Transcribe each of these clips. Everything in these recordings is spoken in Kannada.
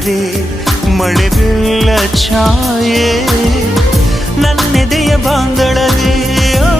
ಕಂಡರೆ ಮಳೆ ಬಿಲ್ಲ ಛಾಯೆ ನನ್ನೆದೆಯ ಬಾಂದಳದೆ ಓ,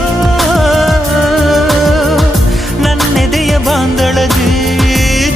ನನ್ನೆದೆಯ ಬಾಂದಳದೆ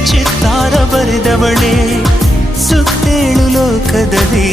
ಚಿತ್ತಾರ ಬರೆದವಳೆ ಸುತ್ತೇಳು ಲೋಕದಲ್ಲಿ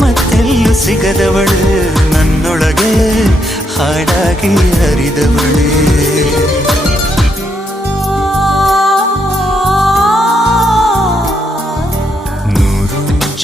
ಮತ್ತೆಲ್ಲೂ ಸಿಗದವಳು. ನನ್ನೊಳಗೆ ಹಾಡಾಗಿ ಹರಿದವಳೇ.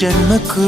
ನೂರು ಜನ್ಮಕ್ಕೂ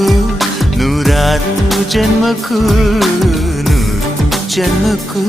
ನೂರಾರು ಜನ್ಮಕ್ಕೂ ನೂರು ಜನ್ಮಕ್ಕೂ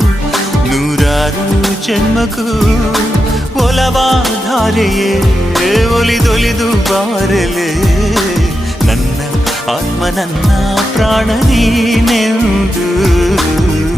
ನೂರಾರು ಜನ್ಮಕ್ಕೂ ಒಲವಾಧಾರೆಯೇ ಒಲಿದೊಲಿದು ಬಾರಲೆ ನನ್ನ ಆತ್ಮ ನನ್ನ ಪ್ರಾಣ ನೀನೆಂದು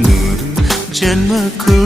ನೂರು ಜನ್ಮಕ್ಕೂ